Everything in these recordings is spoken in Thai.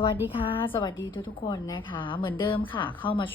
สวัสดีค่ะ สวัสดีทุกทุกๆคนนะคะ เหมือนเดิมค่ะ เข้ามา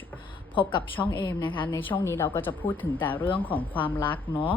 พบกับช่องเอมนะคะ ในช่องนี้เราก็จะพูดถึงแต่เรื่องของความรักเนาะ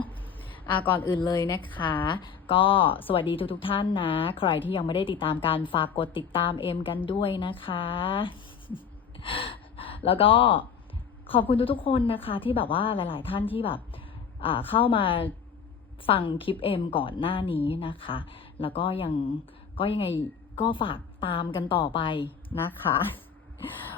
อะก่อนอื่นเลยนะคะ ก็สวัสดีทุกทุกๆท่านนะ ใครที่ยังไม่ได้ติดตามการฝากกดติดตามเอมกันด้วยนะคะ แล้วก็ขอบคุณทุกๆคนนะคะ ที่แบบว่าหลาย ๆ ท่านที่แบบเข้ามาฟังคลิปเอมก่อนหน้านี้นะคะ แล้วก็ยังก็ยังไง ก็ฝากตามกันต่อไปนะคะ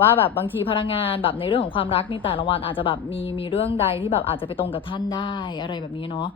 ว่าแบบบางทีพลังงานแบบในเรื่องของความรักในแต่ละวันอาจจะแบบมีมีเรื่องใดที่แบบอาจจะไปตรงกับท่านได้อะไรแบบนี้เนาะ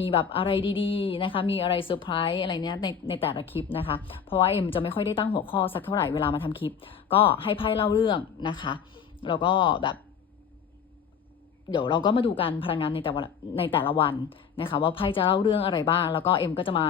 มีแบบอะไรดีๆนะคะ มีอะไรเซอร์ไพรส์อะไรเนี้ยในในแต่ละคลิปนะคะ เพราะว่าเอ็มจะไม่ค่อยได้ตั้งหัวข้อสักเท่าไหร่เวลามาทำคลิป ก็ให้ไพ่เล่าเรื่องนะคะแล้วก็แบบเดี๋ยวเราก็มาดูกันพลังงานในแต่ละในแต่ละวันนะคะ ว่าไพ่จะเล่าเรื่องอะไรบ้าง แล้วก็เอ็มก็จะมา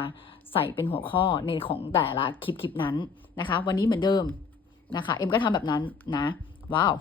ใส่เป็นหัวข้อในของแต่ละคลิปคลิปนั้นนะคะ วันนี้เหมือนเดิมนะคะ เอ็มก็ทำแบบนั้นนะ ว้าว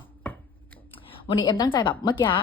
วันนี้เอ็มตั้งใจแบบเมื่อกี้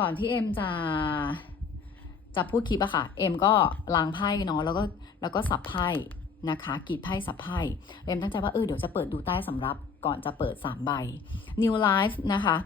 ก่อนที่เอ็มจะจะพูดคลิปอะค่ะ เอ็มก็ล้างไพ่เนาะแล้วก็แล้วก็สับไพ่นะคะกีดไพ่สับไพ่เอ็มตั้งใจว่าเออเดี๋ยวจะเปิดดูใต้สำรับก่อนจะเปิดสามใบ New Life นะคะ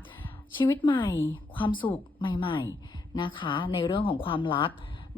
ชีวิตใหม่ ความสุขใหม่ ๆนะคะ ในเรื่องของความรัก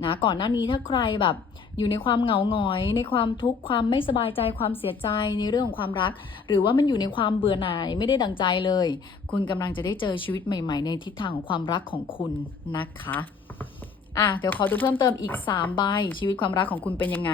นะก่อนหน้านี้ถ้าใครแบบอยู่ในความเหงาหงอย ในความทุกข์ความไม่สบายใจความเสียใจในเรื่องของความรัก หรือว่ามันอยู่ในความเบื่อหน่ายไม่ได้ดังใจเลย คุณกำลังจะได้เจอชีวิตใหม่ ๆ ในทิศทางของความรักของคุณนะคะอะเดี๋ยวขอดูเพิ่มเติมอีก 3 ใบ ชีวิตความรักของคุณเป็นยังไง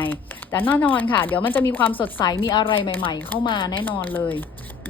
แต่แน่นอนค่ะ เดี๋ยวมันจะมีความสดใสมีอะไรใหม่ ๆ เข้ามาแน่นอนเลย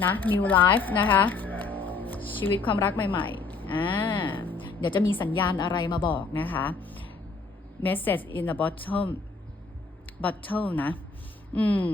นะ New Life นะคะ ชีวิตความรักใหม่ๆอ่าเดี๋ยวจะมีสัญญาณอะไรมาบอกนะคะ message in the bottom bottle นะ อืม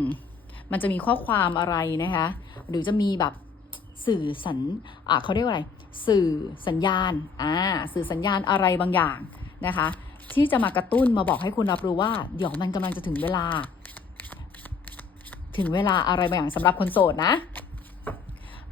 มันจะมีข้อความอะไรนะคะ หรือจะมีแบบสื่อสัญอะเขาเรียกว่าอะไร สื่อสัญญาณ อ่า สื่อสัญญาณอะไรบางอย่างนะคะ ที่จะมากระตุ้นมาบอกให้คุณรับรู้ว่า เดี๋ยวมันกำลังจะถึงเวลา ถึงเวลาอะไรบางอย่างสำหรับคนโสดนะ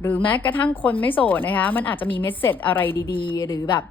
หรือแม้กระทั่งคนไม่โสดนะคะ มันอาจจะมีเมสเซจอะไรดีๆ หรือแบบ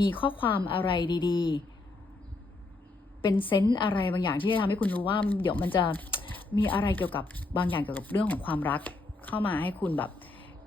มีข้อความอะไรดี ๆ เป็นเซนส์อะไรบางอย่างที่จะทำให้คุณรู้ว่า เดี๋ยวมันจะมีอะไรเกี่ยวกับบางอย่างเกี่ยวกับเรื่องของความรัก เข้ามาให้คุณแบบ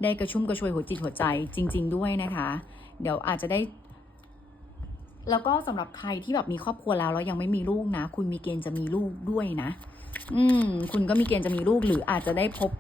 ได้กระชุ่มกระชวยหัวจิตหัวใจจริง ๆ ด้วยนะคะ เดี๋ยวอาจจะได้ แล้วก็สำหรับใครที่แบบมีครอบครัวแล้วแล้วยังไม่มีลูกนะ คุณมีเกณฑ์จะมีลูกด้วยนะ อืม คุณก็มีเกณฑ์จะมีลูกหรืออาจจะได้พบ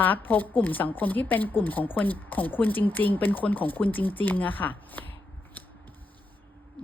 รักพบกลุ่มสังคมที่เป็นกลุ่มของคนของคุณจริง ๆ เป็นคนของคุณจริง ๆอะค่ะ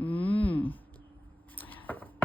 อืม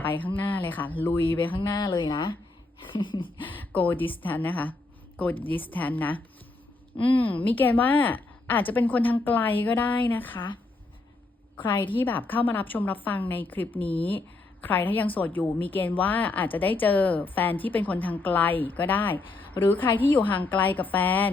ไปข้างหน้าเลยค่ะ ลุยไปข้างหน้าเลยนะ go distance นะคะ go distance นะ อืม มีเกณฑ์ว่าอาจจะเป็นคนทางไกลก็ได้นะคะ ใครที่แบบเข้ามารับชมรับฟังในคลิปนี้ ใครถ้ายังโสดอยู่ มีเกณฑ์ว่าอาจจะได้เจอแฟนที่เป็นคนทางไกลก็ได้ หรือใครที่อยู่ห่างไกลกับแฟน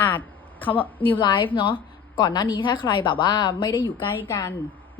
อาจคำว่า new life เนาะ ก่อนหน้านี้ถ้าใครแบบว่าไม่ได้อยู่ใกล้กัน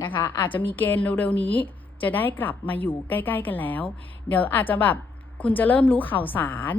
นะคะ อาจจะมีเกณฑ์เร็วๆนี้ จะได้กลับมาอยู่ใกล้ ๆ กันแล้ว เดี๋ยวอาจจะแบบคุณจะเริ่มรู้ข่าวสาร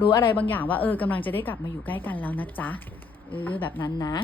รู้อะไรบางอย่างว่าเออกำลังจะได้กลับมาอยู่ใกล้กันแล้วนะจ๊ะเออแบบนั้นนะ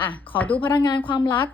อะขอดูพลังงานความรัก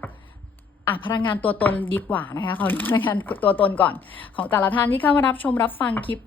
อะพลังงานตัวตนดีกว่านะคะขอดูพลังงานตัวตนก่อน ของแต่ละท่านที่เข้ามารับชมรับฟังคลิป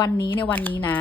วันนี้ในวันนี้นะ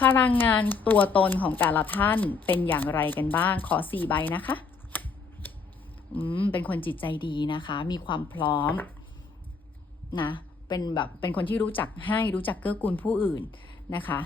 พลังงานตัวตนของแต่ละท่านเป็นอย่างไรกันบ้างขอสี่ใบนะคะ เป็นคนจิตใจดีนะคะ มีความพร้อมนะ เป็นแบบเป็นคนที่รู้จักให้รู้จักเกื้อกูลผู้อื่นนะคะ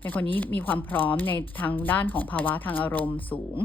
เป็นคนนี้มีความพร้อมในทางด้านของภาวะทางอารมณ์สูง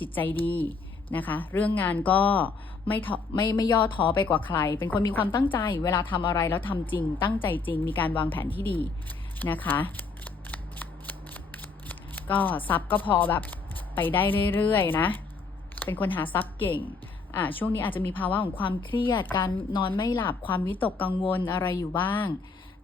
จิตใจดีนะคะ เรื่องงานก็ไม่ทอไม่ไม่ย่อท้อไปกว่าใคร เป็นคนมีความตั้งใจ เวลาทำอะไรแล้วทำจริง ตั้งใจจริง มีการวางแผนที่ดีนะคะ ก็ทรัพย์ก็พอแบบไปได้เรื่อยๆนะ เป็นคนหาทรัพย์เก่งอ่าช่วงนี้อาจจะมีภาวะของความเครียด การนอนไม่หลับความวิตกกังวลอะไรอยู่บ้าง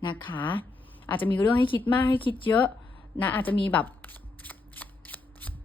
นะคะ อาจจะมีเรื่องให้คิดมากให้คิดเยอะนะอาจจะมีแบบ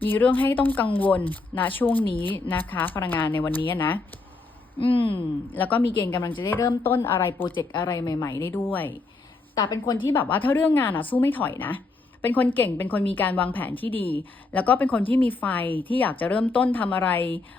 มีเรื่องให้ต้องกังวลนะช่วงนี้นะคะ พลังงานในวันนี้นะ อืมแล้วก็มีเกณฑ์กำลังจะได้เริ่มต้นอะไรโปรเจกต์อะไรใหม่ ๆ ได้ด้วย แต่เป็นคนที่แบบว่าถ้าเรื่องงานอะสู้ไม่ถอยนะ เป็นคนเก่ง เป็นคนมีการวางแผนที่ดี แล้วก็เป็นคนที่มีไฟที่อยากจะเริ่มต้นทำอะไร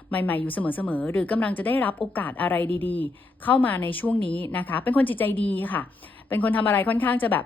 ใหม่ ๆ อยู่เสมอๆ หรือกำลังจะได้รับโอกาสอะไรดีๆ เข้ามาในช่วงนี้นะคะ เป็นคนจิตใจดีค่ะ เป็นคนทำอะไรค่อนข้างจะแบบ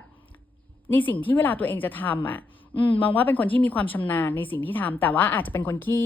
ในสิ่งที่เวลาตัวเองจะทำอะอมมองว่าเป็นคนที่มีความชำนาญในสิ่งที่ทำแต่ว่าอาจจะเป็นคนที่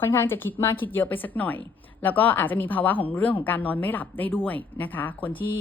ค่อนข้างจะคิดมากคิดเยอะไปสักหน่อย แล้วก็อาจจะมีภาวะของเรื่องของการนอนไม่หลับได้ด้วยนะคะ คนที่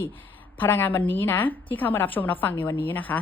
พลังงานวันนี้นะ ที่เข้ามารับชมรับฟังในวันนี้นะคะ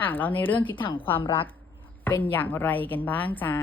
อะเราในเรื่องทิศทางความรักเป็นอย่างไรกันบ้างจ้า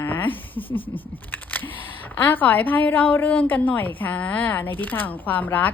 อะขอให้ไพ่เล่าเรื่องกันหน่อยค่ะ ในทิศทางของความรัก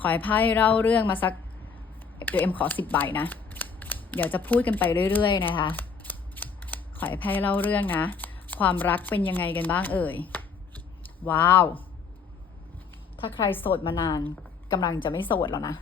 ขอให้ไพ่เล่าเรื่องมาสักเดี๋ยวเอ็มขอสิบใบนะ เดี๋ยวจะพูดกันไปเรื่อย ๆ นะคะ ขอให้ไพ่เล่าเรื่องนะ ความรักเป็นยังไงกันบ้างเอ่ย ว้าว ถ้าใครโสดมานานกำลังจะไม่โสดแล้วนะ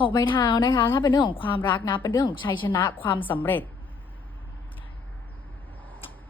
หกไม้เท้านะคะ ถ้าเป็นเรื่องของความรักนะ เป็นเรื่องของชัยชนะความสำเร็จ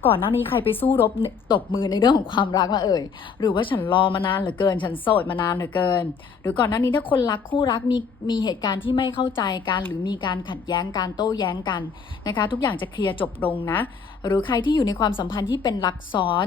ก่อนหน้านี้ใครไปสู้รบตบมือในเรื่องของความรักมาเอ่ย หรือว่าฉันรอมานานเหลือเกิน ฉันโสดมานานเหลือเกิน หรือก่อนหน้านี้ถ้าคนรักคู่รักมีมีเหตุการณ์ที่ไม่เข้าใจกัน หรือมีการขัดแย้งการโต้แย้งกันนะคะ ทุกอย่างจะเคลียร์จบลงนะ หรือใครที่อยู่ในความสัมพันธ์ที่เป็นรักซ้อน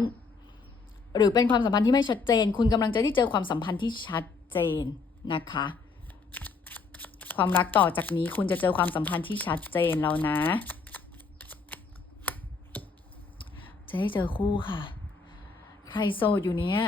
หรือเป็นความสัมพันธ์ที่ไม่ชัดเจน คุณกำลังจะได้เจอความสัมพันธ์ที่ชัดเจนนะคะ ความรักต่อจากนี้คุณจะเจอความสัมพันธ์ที่ชัดเจนแล้วนะ จะได้เจอคู่ค่ะ ใครโสดอยู่เนี้ย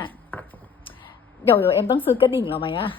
เดี๋ยวเดี๋ยวเอ็มต้องซื้อกระดิ่งเราไหมอะ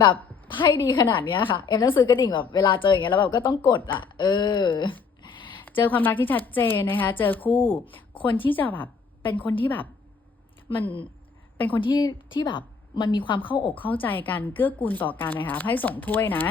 แบบไพ่ดีขนาดเนี้ยค่ะ เอ็มต้องซื้อกระดิ่งแบบเวลาเจออย่างเงี้ยแล้วแบบก็ต้องกดอะเออ เจอความรักที่ชัดเจนนะคะ เจอคู่ คนที่จะแบบเป็นคนที่แบบ มันเป็นคนที่ที่แบบ มันมีความเข้าอกเข้าใจกันเกื้อกูลต่อกันนะคะไพ่ส่งถ้วยนะ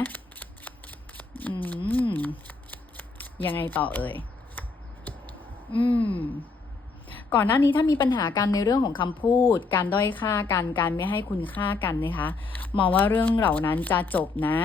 อืมยังไงต่อเอ่ยอืมก่อนหน้านี้ถ้ามีปัญหากันในเรื่องของคำพูด การด้อยค่ากัน การไม่ให้คุณค่ากันนะคะ มองว่าเรื่องเหล่านั้นจะจบนะ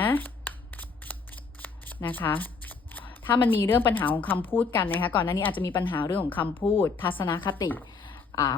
นะคะ ถ้ามันมีเรื่องปัญหาของคำพูดกันนะคะ ก่อนหน้านี้อาจจะมีปัญหาเรื่องของคำพูด ทัศนคติ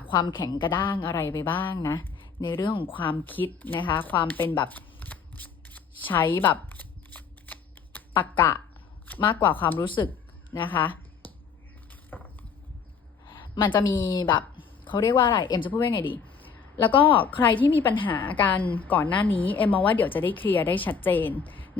ความแข็งกระด้างอะไรไปบ้างนะ ในเรื่องของความคิดนะคะ ความเป็นแบบใช้แบบตรกกะมากกว่าความรู้สึกนะคะ มันจะมีแบบเขาเรียกว่าอะไร เอ็มจะพูดว่าไงดี แล้วก็ใครที่มีปัญหาการก่อนหน้านี้ เอ็มมองว่าเดี๋ยวจะได้เคลียร์ได้ชัดเจน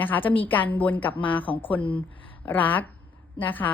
นะคะ จะมีการวนกลับมาของคนรักนะคะ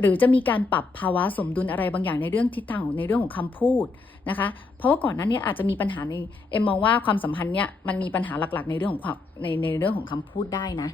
หรือจะมีการปรับภาวะสมดุลอะไรบางอย่างในเรื่องทิศทางในเรื่องของคำพูดนะคะ เพราะว่าก่อนหน้านี้อาจจะมีปัญหาในเอ็มมองว่าความสัมพันธ์เนี้ยมันมีปัญหาหลักๆ ในเรื่องของความในในเรื่องของคำพูดได้นะ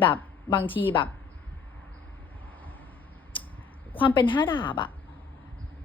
แบบบางทีแบบ ความเป็นห้าดาบอะ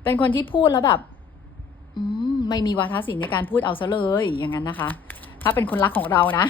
เป็นคนที่พูดแล้วแบบมไม่มีวาทศิลป์ในการพูดเอาซะเลยอย่างนั้นนะคะ ถ้าเป็นคนรักของเรานะ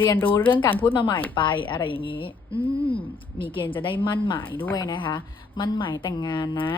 เรียนรู้เรื่องการพูดมาใหม่ไปอะไรอย่างนี้ อืมมีเกณฑ์จะได้มั่นหมายด้วยนะคะ มั่นหมายแต่งงานนะ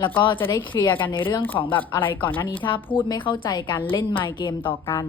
แล้วก็จะได้เคลียร์กันในเรื่องของแบบอะไรก่อนหน้านี้ถ้าพูดไม่เข้าใจกันเล่นไมค์เกมต่อกัน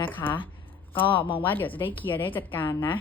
นะคะ ก็มองว่าเดี๋ยวจะได้เคลียร์ได้จัดการนะ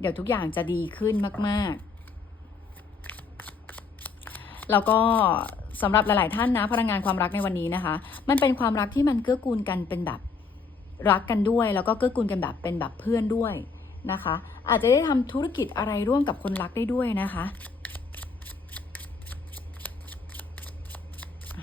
เดี๋ยวทุกอย่างจะดีขึ้นมาก ๆ แล้วก็ สำหรับหลาย ๆ ท่านนะพลังงานความรักในวันนี้นะคะ มันเป็นความรักที่มันเกื้อกูลกันเป็นแบบรักกันด้วย แล้วก็เกื้อกูลกันแบบเป็นแบบเพื่อนด้วยนะคะ อาจจะได้ทำธุรกิจอะไรร่วมกับคนรักได้ด้วยนะคะ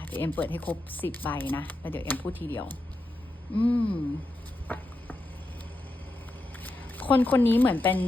เดี๋ยวเอ็มเปิดให้ครบสิบใบนะแล้วเดี๋ยวเอ็มพูดทีเดียว อืมคนคนนี้เหมือนเป็น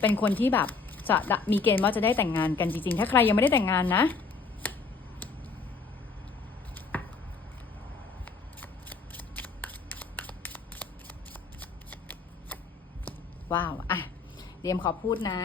เป็นคนที่แบบจะดะมีเกณฑ์ว่าจะได้แต่งงานกันจริง ๆ ถ้าใครยังไม่ได้แต่งงานนะ ว้าวอะเดียมขอพูดนะ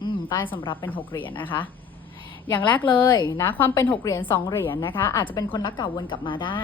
อืมใต้สำรับเป็นหกเหรียญนะคะ อย่างแรกเลยนะความเป็นหกเหรียญสองเหรียญนะคะ อาจจะเป็นคนรักเก่าวนกลับมาได้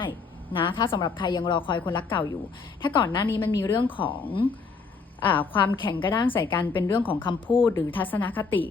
นะถ้าสำหรับใครยังรอคอยคนรักเก่าอยู่ ถ้าก่อนหน้านี้มันมีเรื่องของอความแข็งกระด้างใส่กันเป็นเรื่องของคำพูดหรือทัศนคติ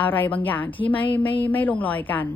อะไรบางอย่างที่ไม่ไม่ไม่ลงรอยกัน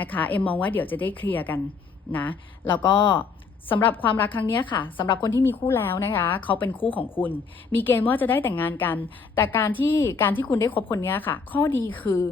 นะคะ เอ็มมองว่าเดี๋ยวจะได้เคลียร์กันนะ แล้วก็ สำหรับความรักครั้งนี้ค่ะสำหรับคนที่มีคู่แล้วนะคะเขาเป็นคู่ของคุณ มีเกณฑ์ว่าจะได้แต่งงานกัน แต่การที่การที่คุณได้คบคนนี้ค่ะ ข้อดีคือ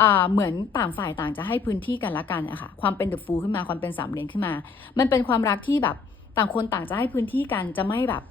อเหมือนต่างฝ่ายต่างจะให้พื้นที่กันละกันอะค่ะความเป็นเดอะฟูขึ้นมาความเป็นสามเหลี่ยมขึ้นมา มันเป็นความรักที่แบบต่างคนต่างจะให้พื้นที่กันจะไม่แบบ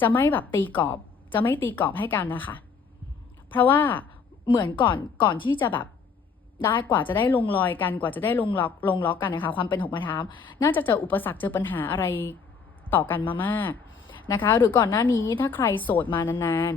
จะไม่แบบตีกรอบ จะไม่ตีกรอบให้กันนะคะ เพราะว่าเหมือนก่อนก่อนที่จะแบบ ได้กว่าจะได้ลงรอยกันกว่าจะได้ลงล็อกลงล็อกกันนะคะความเป็นหกม้เท้าน่าจะเจออุปสรรคเจอปัญหาอะไรต่อกันมามากนะคะ หรือก่อนหน้านี้ถ้าใครโสดมานาน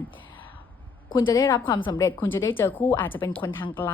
ๆ คุณจะได้รับความสำเร็จ คุณจะได้เจอคู่อาจจะเป็นคนทางไกล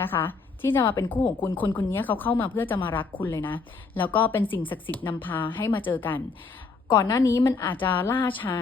นะคะ ที่จะมาเป็นคู่ของคุณคนคนนี้เขาเข้ามาเพื่อจะมารักคุณเลยนะ แล้วก็เป็นสิ่งศักดิ์สิทธิ์นำพาให้มาเจอกัน ก่อนหน้านี้มันอาจจะล่าช้า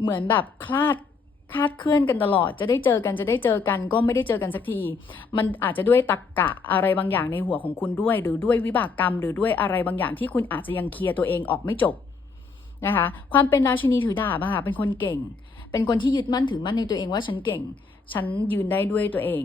เหมือนแบบคลาด คาดเคลื่อนกันตลอด จะได้เจอกันจะได้เจอกันก็ไม่ได้เจอกันสักที มันอาจจะด้วยตักกะอะไรบางอย่างในหัวของคุณด้วย หรือด้วยวิบากกรรม หรือด้วยอะไรบางอย่างที่คุณอาจจะยังเคลียร์ตัวเองออกไม่จบนะคะความเป็นราชินีถือดาบค่ะเป็นคนเก่ง เป็นคนที่ยึดมั่นถือมั่นในตัวเองว่าฉันเก่ง ฉันยืนได้ด้วยตัวเอง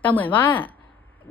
แต่เหมือนว่า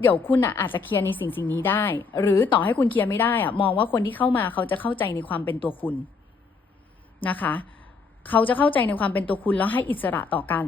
เดี๋ยวคุณอะอาจจะเคลียร์ในสิ่งสิ่งนี้ได้ หรือต่อให้คุณเคลียร์ไม่ได้อะมองว่าคนที่เข้ามาเขาจะเข้าใจในความเป็นตัวคุณนะคะ เขาจะเข้าใจในความเป็นตัวคุณแล้วให้อิสระต่อกัน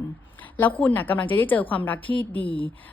แล้วคุณนะกำลังจะได้เจอความรักที่ดี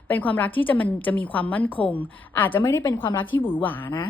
เป็นความรักที่จะมันจะมีความมั่นคง อาจจะไม่ได้เป็นความรักที่หวือหวานะ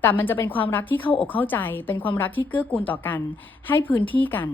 แต่มันจะเป็นความรักที่เข้าอกเข้าใจ เป็นความรักที่เกื้อกูลต่อกัน ให้พื้นที่กัน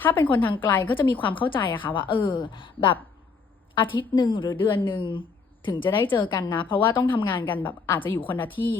ถ้าเป็นคนทางไกลก็จะมีความเข้าใจอะค่ะว่า เออ แบบอาทิตย์หนึ่งหรือเดือนหนึ่งถึงจะได้เจอกันนะ เพราะว่าต้องทำงานกันแบบอาจจะอยู่คนละที่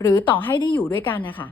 หรือต่อให้ได้อยู่ด้วยกันนะคะ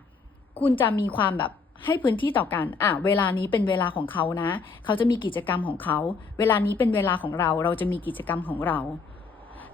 คุณจะมีความแบบ ให้พื้นที่ต่อกันอะเวลานี้เป็นเวลาของเขานะ เขาจะมีกิจกรรมของเขา เวลานี้เป็นเวลาของเรา เราจะมีกิจกรรมของเรา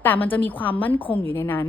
แต่มันจะมีความมั่นคงอยู่ในนั้น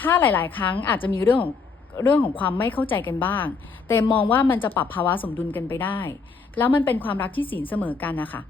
ถ้าหลาย ๆ ครั้งอาจจะมีเรื่องของเรื่องของความไม่เข้าใจกันบ้าง แต่มองว่ามันจะปรับภาวะสมดุลกันไปได้ แล้วมันเป็นความรักที่ศีลเสมอกันนะคะ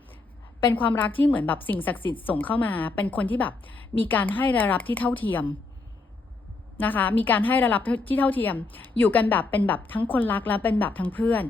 เป็นความรักที่เหมือนแบบสิ่งศักดิ์สิทธิ์ส่งเข้ามา เป็นคนที่แบบมีการให้และรับที่เท่าเทียม นะคะ มีการให้และรับที่เท่าเทียม อยู่กันแบบเป็นแบบทั้งคนรักและเป็นแบบทั้งเพื่อน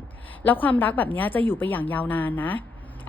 แล้วความรักแบบนี้จะอยู่ไปอย่างยาวนานนะ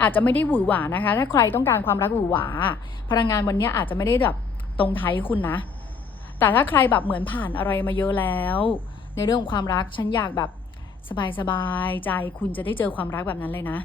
อาจจะไม่ได้หวือหวานะคะ ถ้าใครต้องการความรักหวือหวา พลังงานวันนี้อาจจะไม่ได้แบบตรงไทยคุณนะ แต่ถ้าใครแบบเหมือนผ่านอะไรมาเยอะแล้ว ในเรื่องของความรักฉันอยากแบบสบายๆใจคุณจะได้เจอความรักแบบนั้นเลยนะ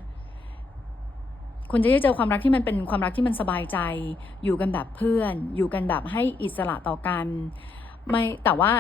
คุณจะได้เจอความรักที่มันเป็นความรักที่มันสบายใจ อยู่กันแบบเพื่อน อยู่กันแบบให้อิสระต่อกัน ไม่แต่ว่า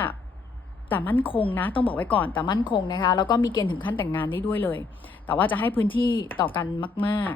แต่มั่นคงนะ ต้องบอกไว้ก่อนแต่มั่นคงนะคะ แล้วก็มีเกณฑ์ถึงขั้นแต่งงานได้ด้วยเลย แต่ว่าจะให้พื้นที่ต่อกันมาก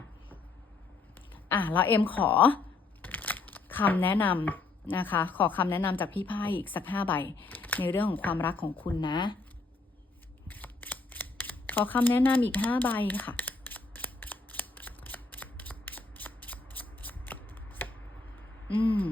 ๆ อะแล้วเอ็มขอคำแนะนำนะคะ ขอคำแนะนำจากพี่ไพ่อีกสักห้าใบ ในเรื่องของความรักของคุณนะ ขอคำแนะนำอีกห้าใบค่ะอืม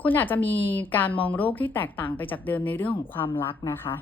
คุณอาจจะมีการมองโลกที่แตกต่างไปจากเดิมในเรื่องของความรักนะคะ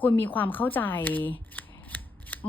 คุณมีความเข้าใจ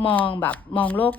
มองแบบมองโลก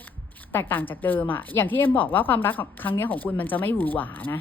แตกต่างจากเดิมอะอย่างที่เอ็มบอกว่าความรักของครั้งนี้ของคุณมันจะไม่หวือหวานะ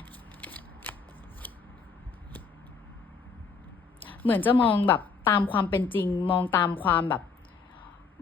เหมือนจะมองแบบตามความเป็นจริง มองตามความแบบ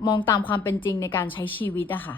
มองตามความเป็นจริงในการใช้ชีวิตอะค่ะ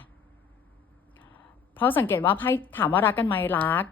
เพราะสังเกตว่าไพ่ถามว่ารักกันไหมรัก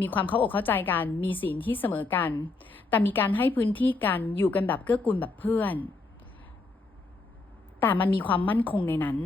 มีความเข้าอกเข้าใจกัน มีศีลที่เสมอกัน แต่มีการให้พื้นที่กัน อยู่กันแบบเกื้อกูลแบบเพื่อน แต่มันมีความมั่นคงในนั้น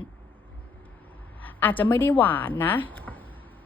อาจจะไม่ได้หวานนะ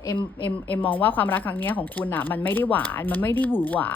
เอ็มเอ็มเอ็มมองว่าความรักครั้งนี้ของคุณอะมันไม่ได้หวาน มันไม่ได้หวือหวา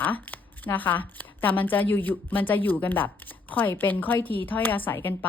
นะคะ แต่มันจะอยู่อยู่มันจะอยู่กันแบบ ค่อยเป็นค่อยทีถ้อยอาศัยกันไป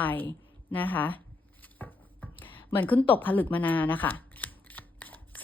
นะคะ เหมือนขึ้นตกผลึกมานานนะคะ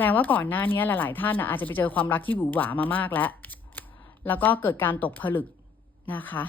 ดงว่าก่อนหน้านี้หลาย ๆ ท่านอาจจะไปเจอความรักที่หวือหวามามากแล้ว แล้วก็เกิดการตกผลึกนะคะ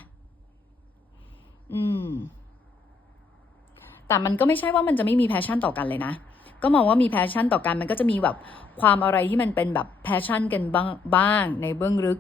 อืม แต่มันก็ไม่ใช่ว่ามันจะไม่มีแพชชั่นต่อกันเลยนะ ก็มองว่ามีแพชชั่นต่อกันมันก็จะมีแบบความอะไรที่มันเป็นแบบแพชชั่นกันบ้างบ้างในเบื้องลึก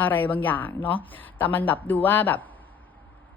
อะไรบางอย่างเนาะ แต่มันแบบดูว่าแบบ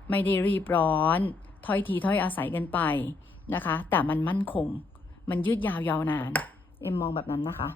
ไม่ได้รีบร้อน ถ้อยทีถ้อยอาศัยกันไปนะคะ แต่มันมั่นคง มันยืดยาวยาวนาน เอ็มมองแบบนั้นนะคะ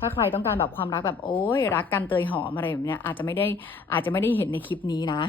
ถ้าใครต้องการแบบความรักแบบโอ้ยรักกันเตยหอมอะไรแบบเนี้ยอาจจะไม่ได้อาจจะไม่ได้เห็นในคลิปนี้นะ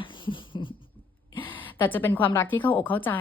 แต่จะเป็นความรักที่เข้าอกเข้าใจ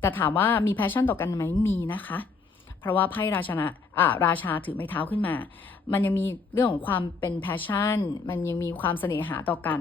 แต่ถามว่ามีแพชชั่นต่อกันไหมมีนะคะ เพราะว่าไพ่ราชนะอ่าราชาถือไม้เท้าขึ้นมา มันยังมีเรื่องของความเป็นแพชชั่น มันยังมีความเสน่หาต่อกัน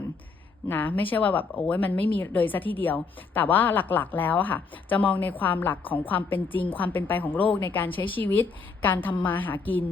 นะไม่ใช่ว่าแบบโอ้ยมันไม่มีเลยซะทีเดียว แต่ว่าหลักๆแล้วค่ะ จะมองในความหลักของความเป็นจริง ความเป็นไปของโลกในการใช้ชีวิต การทำมาหากิน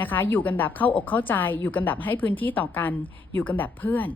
นะคะ อยู่กันแบบเข้าอกเข้าใจ อยู่กันแบบให้พื้นที่ต่อกัน อยู่กันแบบเพื่อน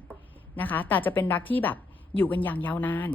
นะคะ แต่จะเป็นรักที่แบบอยู่กันอย่างยาวนาน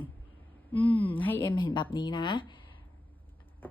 อืมให้เอ็มเห็นแบบนี้นะ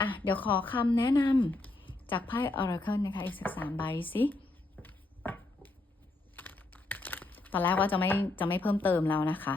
อะเดี๋ยวขอคำแนะนำจากไพ่ Oracle นะคะอีกสักสามใบสิ ตอนแรกว่าจะไม่จะไม่เพิ่มเติมแล้วนะคะ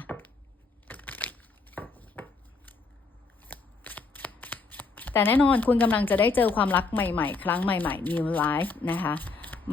แต่แน่นอนคุณกำลังจะได้เจอความรักใหม่ๆ ครั้งใหม่ๆ new life นะคะ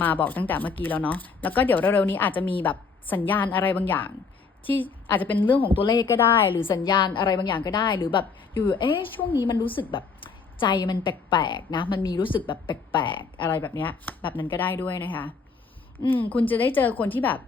มาบอกตั้งแต่เมื่อกี้แล้วเนาะ แล้วก็เดี๋ยวเร็วๆนี้อาจจะมีแบบสัญญาณอะไรบางอย่าง ที่อาจจะเป็นเรื่องของตัวเลขก็ได้ หรือสัญญาณอะไรบางอย่างก็ได้ หรือแบบอยู่ๆเอ๊ะช่วงนี้มันรู้สึกแบบใจมันแปลกๆนะ มันมีรู้สึกแบบแปลกๆอะไรแบบเนี้ย แบบนั้นก็ได้ด้วยนะคะ อืม คุณจะได้เจอคนที่แบบ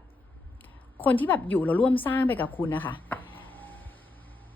คนที่แบบอยู่แล้วร่วมสร้างไปกับคุณนะคะ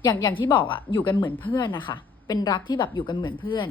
อย่างอย่างที่บอกอะอยู่กันเหมือนเพื่อนนะคะ เป็นรักที่แบบอยู่กันเหมือนเพื่อน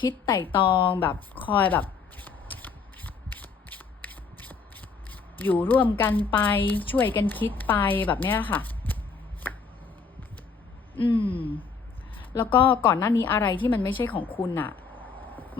คิดไต่ตองแบบคอยแบบ อยู่ร่วมกันไปช่วยกันคิดไปแบบเนี้ยค่ะ อืม แล้วก็ก่อนหน้านี้อะไรที่มันไม่ใช่ของคุณอะ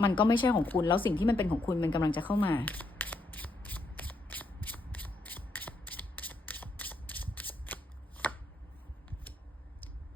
มันก็ไม่ใช่ของคุณแล้วสิ่งที่มันเป็นของคุณมันกำลังจะเข้ามา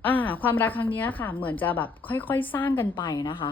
อ่า ความรักครั้งนี้ค่ะ เหมือนจะแบบค่อยๆสร้างกันไปนะคะ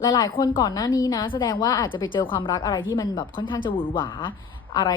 หลายๆ คนก่อนหน้านี้นะ แสดงว่าอาจจะไปเจอความรักอะไรที่มันแบบค่อนข้างจะหวือหวา อะไร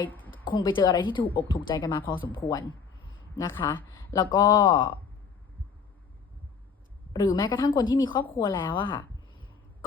คงไปเจออะไรที่ถูกอกถูกใจกันมาพอสมควรนะคะ แล้วก็ หรือแม้กระทั่งคนที่มีครอบครัวแล้วอะค่ะ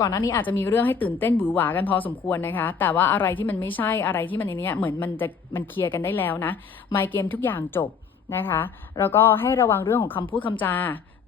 ก่อนหน้านี้อาจจะมีเรื่องให้ตื่นเต้นหวือหวากันพอสมควรนะคะ แต่ว่าอะไรที่มันไม่ใช่อะไรที่มันในนี้เหมือนมันจะมันเคลียร์กันได้แล้วนะไมเกมทุกอย่างจบ นะคะแล้วก็ให้ระวังเรื่องของคำพูดคำจา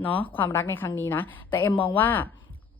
เนาะความรักในครั้งนี้นะ แต่เอ็มมองว่า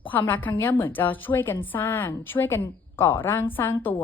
ความรักครั้งนี้เหมือนจะช่วยกันสร้าง ช่วยกันก่อร่างสร้างตัว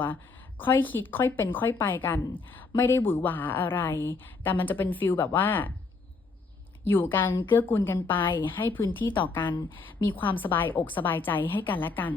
ค่อยคิดค่อยเป็นค่อยไปกัน ไม่ได้หวือหวาอะไร แต่มันจะเป็นฟิลแบบว่า อยู่กันเกื้อกูลกันไป ให้พื้นที่ต่อกัน มีความสบายอกสบายใจให้กันและกัน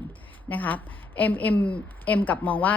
นะคะเอ็มเอ็มเอ็มกับมองว่า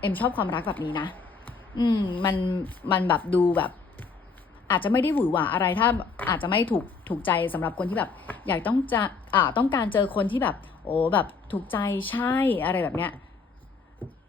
เอ็มชอบความรักแบบนี้นะ อืมมันมันแบบดูแบบ อาจจะไม่ได้หวือหวาอะไรถ้าอาจจะไม่ถูกถูกใจสำหรับคนที่แบบ อยากต้องจะอ่าต้องการเจอคนที่แบบ โอ้แบบถูกใจใช่อะไรแบบเนี้ย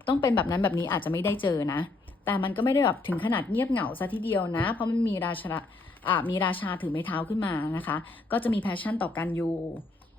ต้องเป็นแบบนั้นแบบนี้อาจจะไม่ได้เจอนะ แต่มันก็ไม่ได้แบบถึงขนาดเงียบเหงาซะทีเดียวนะ เพราะมันมีราชาอ่ามีราชาถือไม้เท้าขึ้นมานะคะ ก็จะมีแพชชั่นต่อกันอยู่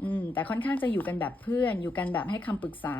อืมแต่ค่อนข้างจะอยู่กันแบบเพื่อน อยู่กันแบบให้คำปรึกษา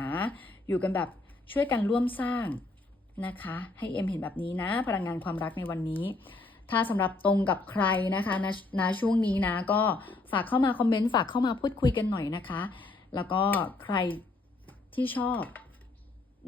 อยู่กันแบบช่วยกันร่วมสร้างนะคะ ให้เอ็มเห็นแบบนี้นะ พลังงานความรักในวันนี้ ถ้าสำหรับตรงกับใครนะคะณณช่วงนี้นะก็ฝากเข้ามาคอมเมนต์ฝากเข้ามาพูดคุยกันหน่อยนะคะ แล้วก็ใครที่ชอบ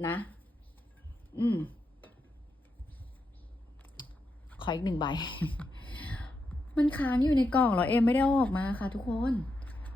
นะ อืมขออีกหนึ่งใบ มันค้างอยู่ในกล่องเหรอเอ็มไม่ได้ออกมาค่ะทุกคน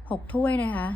หกถ้วยนะคะ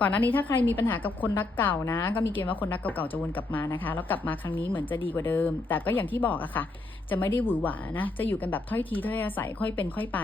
ก่อนหน้านี้ถ้าใครมีปัญหากับคนรักเก่านะ ก็มีเกณฑ์ว่าคนรักเก่าๆจะวนกลับมานะคะ แล้วกลับมาครั้งนี้เหมือนจะดีกว่าเดิม แต่ก็อย่างที่บอกอะค่ะ จะไม่ได้หวือหวานะ จะอยู่กันแบบถ้อยทีถ้อยอาศัยค่อยเป็นค่อยไป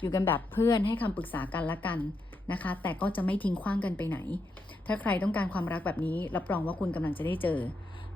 อยู่กันแบบเพื่อนให้คำปรึกษากันละกันนะคะ แต่ก็จะไม่ทิ้งขว้างกันไปไหน ถ้าใครต้องการความรักแบบนี้ รับรองว่าคุณกำลังจะได้เจอ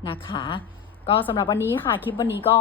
นะคะ ก็สำหรับวันนี้ค่ะคลิปวันนี้ก็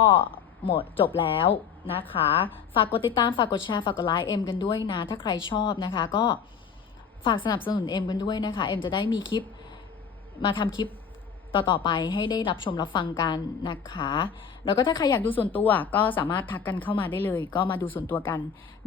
หมดจบแล้วนะคะ ฝากกดติดตาม ฝากกดแชร์ ฝากกดไลค์เอ็มกันด้วยนะ ถ้าใครชอบนะคะก็ ฝากสนับสนุนเอ็มกันด้วยนะคะ เอ็มจะได้มีคลิปมาทำคลิปต่อ ๆ ไปให้ได้รับชมรับฟังกันนะคะ แล้วก็ถ้าใครอยากดูส่วนตัวก็สามารถทักกันเข้ามาได้เลย ก็มาดูส่วนตัวกัน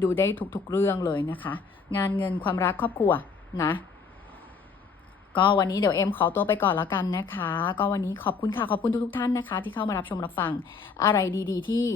ดูได้ทุกๆเรื่องเลยนะคะ งานเงินความรักครอบครัวนะ ก็วันนี้เดี๋ยวเอ็มขอตัวไปก่อนแล้วกันนะคะ ก็วันนี้ขอบคุณค่ะ ขอบคุณทุกๆท่านนะคะ ที่เข้ามารับชมรับฟังอะไรดี ๆ ที่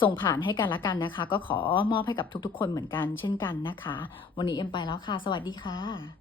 ส่งผ่านให้กันละกันนะคะ ก็ขอมอบให้กับทุกๆ คนเหมือนกันเช่นกันนะคะ วันนี้เอ็มไปแล้วค่ะ สวัสดีค่ะ